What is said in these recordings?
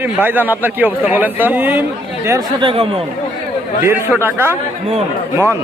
সিম ভাইজান আপনার কি অবস্থা বলেন তো? ডিম দেড়শো টাকা মন। দেড়শো টাকা? মন। মন?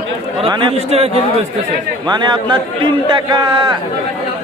মানে টাকা কেজি বেচতেছে। মানে আপনার তিন টাকা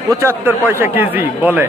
পঁচাত্তর পয়সা কেজি বলে।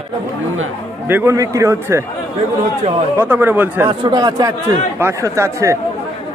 বেগুন বিক্রি হচ্ছে? বেগুন হচ্ছে হয়। কত করে বলছেন? পাঁচশো টাকা চাচ্ছে। পাঁচশো চাচ্ছে।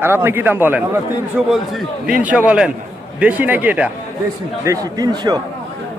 আর আপনি কি দাম বলেন? আমরা তিনশো বলছি। তিনশো বলেন। দেশি নাকি এটা? দেশি। দেশি তিনশো।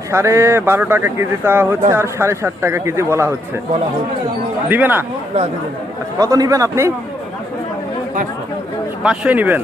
সাড়ে বারো টাকা কেজি চাওয়া হচ্ছে আর সাড়ে সাত টাকা কেজি বলা হচ্ছে। বলা হচ্ছে। দিবে না? আচ্ছা, কত নিবেন আপনি? পাঁচশোই নিবেন?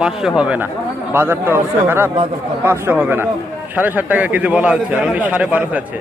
পাঁচশো হবে না। বাজার তো অবস্থা খারাপ। পাঁচশো হবে না। সাড়ে ষাট টাকা কেজি বলা হচ্ছে আর উনি সাড়ে বারো চাচ্ছে।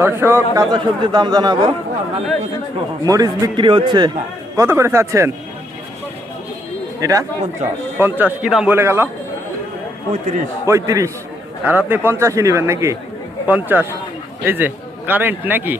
দর্শক কাঁচা সবজির দাম জানাব। মরিচ বিক্রি হচ্ছে। কত করে চাচ্ছেন? এটা? পঞ্চাশ। পঞ্চাশ। কি দাম বলে গেল? পঁয়ত্রিশ পঁয়ত্রিশ আর আপনি পঞ্চাশই নেবেন নাকি পঞ্চাশ এই যে কারেন্ট নাকি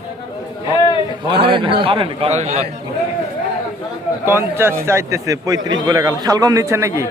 পঞ্চাশ চাইতেছে পঁয়ত্রিশ বলে গেল। শালগম নিচ্ছেন নাকি?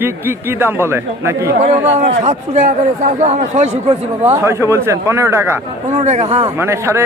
কি কি কি দাম বলে নাকি? সাতশো টাকা করে ছয়শো করছি বাবা। ছয়শো বলছেন পনেরো টাকা? পনেরো টাকা হ্যাঁ। মানে সাড়ে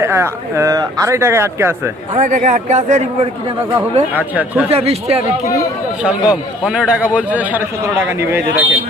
আড়াই টাকায় আটকে আছে। আড়াই টাকা আটকে আছে রিপোর্ট কিনে বেচা হবে। আচ্ছা আচ্ছা। বিশ টাকা বিক্রি। শালগম পনেরো টাকা বলছে সাড়ে সতেরো টাকা নিবে এই যে দেখেন।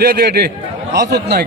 দে দে দে আসত নাই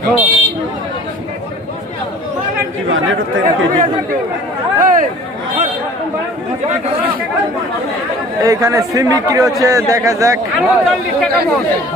এইখানে সিম বিক্রি হচ্ছে দেখা যাক।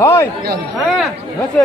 হয়? হচ্ছে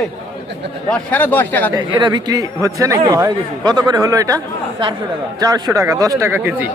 টাকা এটা বিক্রি হচ্ছে নাকি? হয়ে কত করে হলো এটা? চারশো টাকা। দশ টাকা কেজি।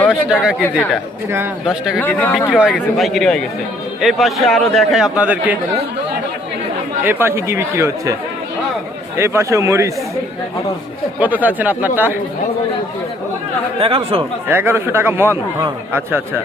দশ টাকা কেজি এটা। দশ টাকা কেজি বিক্রি হয়ে গেছে পাইকারি হয়ে গেছে। এই পাশে আরও দেখাই আপনাদেরকে। এই পাশে কি বিক্রি হচ্ছে? এই পাশেও মরিচ। কত চাচ্ছেন আপনারটা? এগারোশো। এগারোশো টাকা মন? আচ্ছা আচ্ছা।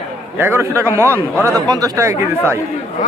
এগারোশো টাকা মন? ওরা তো পঞ্চাশ টাকা কেজি চাই।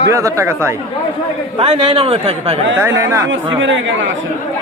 দুই হাজার টাকা চাই। তাই নাই না আমাদের থাকে তাই নাই না?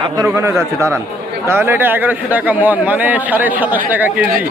আপনার ওখানেও যাচ্ছে দাঁড়ান। তাহলে এটা এগারোশো টাকা মন মানে সাড়ে সাতাশ টাকা কেজি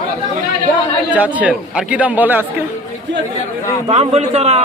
যাচ্ছেন আর কি দাম বলে আজকে? দাম বলি তোরা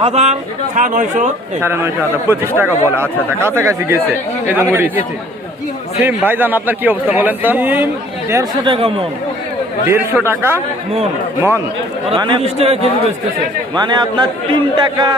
হাজার সাড়ে নয়শো। সাড়ে নয়শো হাজার পঁচিশ টাকা বলে আচ্ছা আচ্ছা কাছাকাছি গেছে। এই যে মুড়ি। সিম ভাইজান আপনার কি অবস্থা বলেন তো? সিম দেড়শো টাকা মন। দেড়শো টাকা মন। মন। মানে মানে আপনার তিন টাকা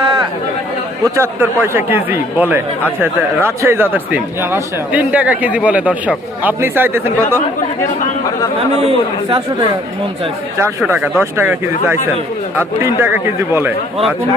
পঁচাত্তর পয়সা কেজি বলে। আচ্ছা আচ্ছা রাজশাহী জাতের সিম। তিন টাকা কেজি বলে দর্শক। আপনি চাইতেছেন কত? চারশো টাকা দশ টাকা কেজি চাইছেন। আর তিন টাকা কেজি বলে। আচ্ছা।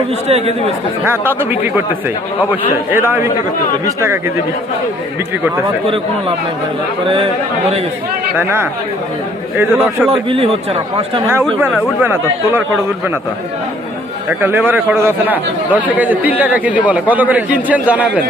হ্যাঁ তা তো বিক্রি করতেছে। অবশ্যই এই দামে বিক্রি করতেছে। বিশ টাকা কেজি বিক্রি করতেছে। কোনো লাভ নাই তাই না? এই যে দর্শক বিলি হচ্ছে না হ্যাঁ উঠবে না উঠবে না তো। তোলার খরচ উঠবে না তো। একটা লেবারের খরচ আছে না? দর্শক, এই যে তিন টাকা কেজি বলে, কত করে কিনছেন জানাবেন?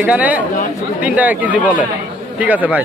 এখানে তিন টাকা কেজি বলে। ঠিক আছে, ভাই।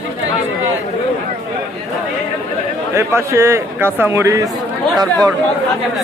এই পাশে কাঁচামরিচ, তারপর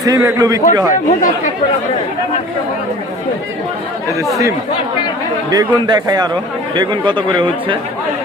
সিম এগুলো বিক্রি হয়। এই যে সিম, বেগুন দেখায় আরও। বেগুন কত করে হচ্ছে?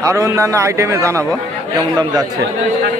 আরও অন্যান্য আইটেমে জানাব, কেমন দাম যাচ্ছে।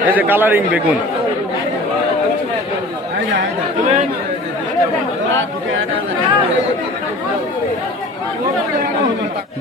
এই যে কালারিং বেগুন।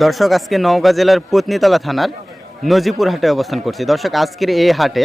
দর্শক আজকে নওগাঁ জেলার পত্নীতলা থানার নজিপুর হাটে অবস্থান করছি। দর্শক আজকের এই হাটে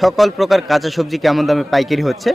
সকল প্রকার কাঁচা সবজি কেমন দামে পাইকারি হচ্ছে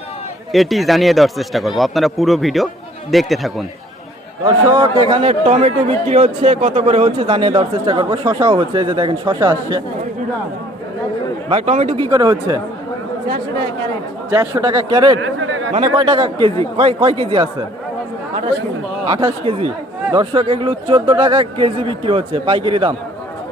এটি জানিয়ে দেওয়ার চেষ্টা করব। আপনারা পুরো ভিডিও দেখতে থাকুন। দর্শক এখানে টমেটো বিক্রি হচ্ছে কত করে হচ্ছে জানিয়ে দেওয়ার চেষ্টা করব। শশাও হচ্ছে যে দেখেন শশা আসছে। ভাই টমেটো কি করে হচ্ছে? চারশো টাকা ক্যারেট। চারশো টাকা ক্যারেট? মানে কয় টাকা কেজি? কয় কয় কেজি আছে? আঠাশ কেজি। আঠাশ কেজি। দর্শক এগুলো চোদ্দ টাকা কেজি বিক্রি হচ্ছে পাইকারি দাম।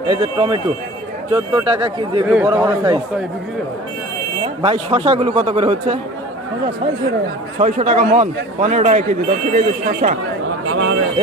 এই যে টমেটো চোদ্দ টাকা কেজি বড় বড় সাইজ ভাই শশাগুলো কত করে হচ্ছে? ছয়শো টাকা। মন পনেরো টাকা কেজি। দর্শক এই যে শশা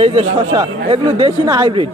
এই যে শশা এগুলো দেশি না হাইব্রিড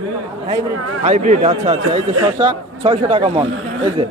হাইব্রিড হাইব্রিড আচ্ছা আচ্ছা এই যে শশা ছয়শো টাকা মন এই যে।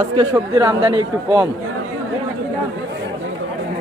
আজকে সবজির আমদানি একটু কম।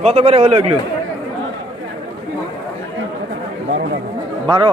কত করে হলো এগুলো? বারো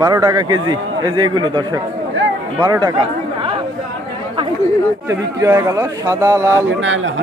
বারো? টাকা কেজি। এই যে এগুলো দর্শক। বারো টাকা। বিক্রি হয়ে গেল সাদা লাল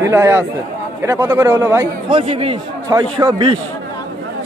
মিলায় আছে। এটা কত করে হলো ভাই? ছয়শো বিশ। ছয়শো বিশ।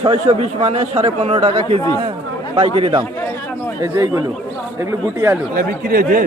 ছয়শো বিশ মানে সাড়ে পনেরো টাকা কেজি। পাইকারি দাম। এই যে এইগুলো এগুলো গুটি আলু। বিক্রি হয়েছে?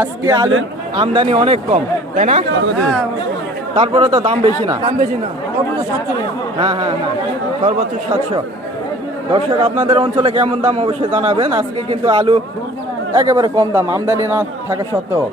আজকে আলু আমদানি অনেক কম তাই না? তারপরে তো দাম বেশি না? দাম বেশি না হ্যাঁ হ্যাঁ হ্যাঁ সর্বোচ্চ সাতশো। দর্শক আপনাদের অঞ্চলে কেমন দাম অবশ্যই জানাবেন। আজকে কিন্তু আলু একেবারে কম দাম আমদানি না থাকা সত্ত্বেও।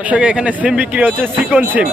দর্শক এখানে সিম বিক্রি হচ্ছে সিকন সিম।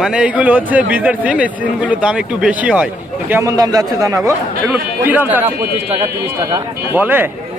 মানে এইগুলো হচ্ছে বীজের সিম এই সিমগুলোর দাম একটু বেশি হয়। তো কেমন দাম যাচ্ছে জানাব? এগুলো কি দাম টাকা পঁচিশ টাকা তিরিশ টাকা। বলে? হ্যাঁ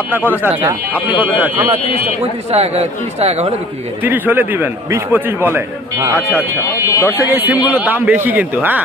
আপনার কত 30 চাচ্ছেন আপনি কত চাচ্ছেন? আমরা তিরিশ পঁয়ত্রিশ টাকা তিরিশ টাকা হলে বিক্রি করি। তিরিশ হলে দিবেন বিশ পঁচিশ বলে। হ্যাঁ। আচ্ছা আচ্ছা। দর্শক এই সিমগুলোর দাম বেশি কিন্তু হ্যাঁ?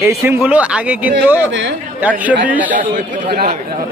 এই সিমগুলো আগে কিন্তু একশো বিশ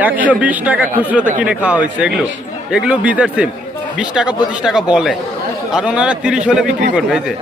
একশো বিশ টাকা খুচরোতে কিনে খাওয়া হয়েছে এগুলো। এগুলো বীজের সিম। বিশ টাকা পঁচিশ টাকা বলে। আর ওনারা তিরিশ হলে বিক্রি করবে এই যে।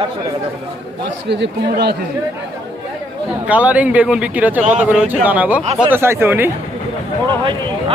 কালারিং বেগুন বিক্রি হচ্ছে কত করে হচ্ছে জানাব? কত চাইছে উনি?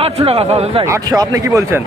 আটশো টাকা আটশো, আপনি কি বলছেন?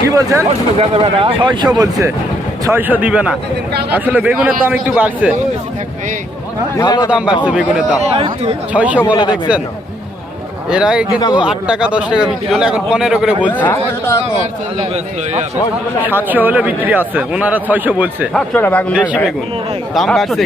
কি বলছেন? ছয়শো বলছে। ছয়শো দিবে না। আসলে বেগুনের দাম একটু বাড়ছে। ভালো দাম বাড়ছে বেগুনের দাম। ছয়শো বলে দেখছেন? এর আগে কিন্তু আট টাকা দশ টাকা বিক্রি হলে এখন পনেরো করে বলছে। সাতশো হলে বিক্রি আছে ওনারা ছয়শো বলছে। বেগুন দেশি বেগুন দাম বাড়ছে।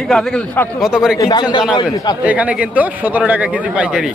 কত করে কিনছেন জানাবেন? এখানে কিন্তু সতেরো টাকা কেজি পাইকারি।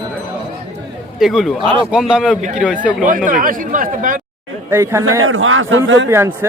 এগুলো আরও কম দামেও বিক্রি হয়েছে ওগুলো অন্য এইখানে ফুলকপি আনছে।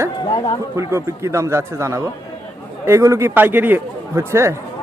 ফুলকপি কি দাম যাচ্ছে জানাব। এগুলো কি পাইকারি হচ্ছে?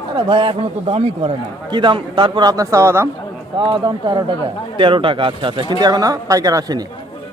আরে ভাই এখনও তো দামই করে না। কি দাম? তারপর আপনার চাওয়া দাম? দাম তেরো টাকা তেরো টাকা আচ্ছা আচ্ছা। কিন্তু এখনও পাইকার আসেনি।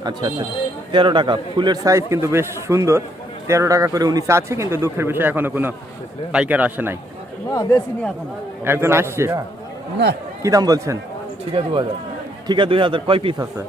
আচ্ছা আচ্ছা। তেরো টাকা। ফুলের সাইজ কিন্তু বেশ সুন্দর। তেরো টাকা করে উনি চাচ্ছে কিন্তু দুঃখের বিষয় এখনও কোনো পাইকার আসে নাই। একজন আসছে? না। কি দাম বলছেন? ঠিক আছে দু হাজার। ঠিক আছে দুই হাজার। কয় পিস আছে?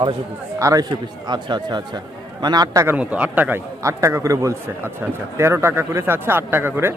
আড়াইশো পিস আড়াইশো পিস আচ্ছা আচ্ছা আচ্ছা। মানে আট টাকার মতো আট টাকায়। আট টাকা করে বলছে। আচ্ছা আচ্ছা। তেরো টাকা করে চাচ্ছে আট টাকা করে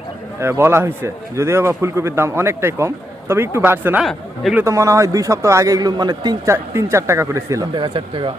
বলা হয়েছে। যদিও বা ফুলকপির দাম অনেকটাই কম তবে একটু বাড়ছে না? এগুলো তো মনে হয় দুই সপ্তাহ আগে এগুলো মানে তিন চার তিন চার টাকা করে ছিল।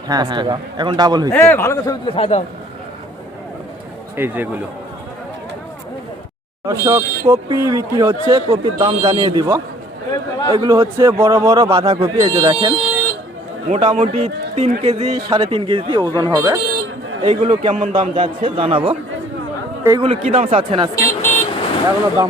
হ্যাঁ হ্যাঁ টাকা। এখন ডাবল হয়েছে। এই যেগুলো দর্শক কপি বিক্রি হচ্ছে কপির দাম জানিয়ে দিব। এগুলো হচ্ছে বড় বড় বাঁধাকপি এই যে দেখেন। মোটামুটি তিন কেজি সাড়ে তিন কেজি ওজন হবে। এইগুলো কেমন দাম যাচ্ছে জানাব। এইগুলো কি দাম চাচ্ছেন আজকে? এগুলো দাম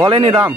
বলেনি দাম?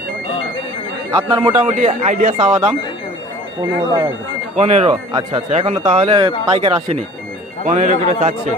আপনার মোটামুটি আইডিয়া চাওয়া দাম? পনেরো আচ্ছা আচ্ছা। এখনও তাহলে পাইকার আসেনি। পনেরো করে চাচ্ছে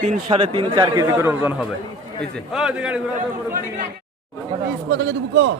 তিন সাড়ে তিন, চার কেজি করে ওজন হবে।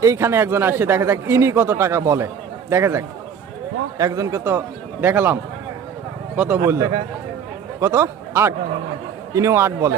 এইখানে একজন আসে, দেখা যাক ইনি কত টাকা বলে। দেখা যাক। একজনকে তো দেখালাম। কত বলল? কত? আট। ইনিও আট বলে।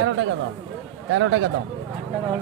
তেরো টাকা দাম। তেরো টাকা দাম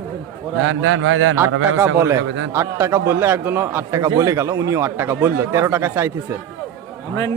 দেন দেন ভাই দেন আট টাকা বলে। আট টাকা বললে একজনও আট টাকা বলে গেল উনিও আট টাকা বলল তেরো টাকা চাইতেছে।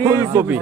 ফুলকপি।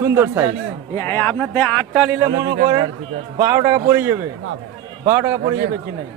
সুন্দর সাইজ আপনার থেকে আটটা নিলে মনে করেন বারো টাকা পড়ে যাবে। বারো টাকা পড়ে যাবে কি নাই?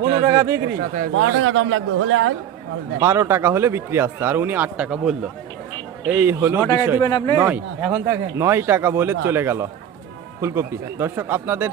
পনেরো টাকা বিক্রি। বারো টাকা দাম লাগবে হলে আজ বারো টাকা হলে বিক্রি আসছে আর উনি আট টাকা বলল। এই হলো ন টাকা দিবেন আপনি? নয়। এখন নয় টাকা বলে চলে গেল। ফুলকপি। দর্শক আপনাদের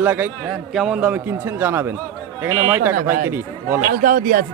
এলাকায় কেমন দামে কিনছেন জানাবেন। এখানে নয় টাকা পাইকারি বলে। কালকাও দিয়ে আছি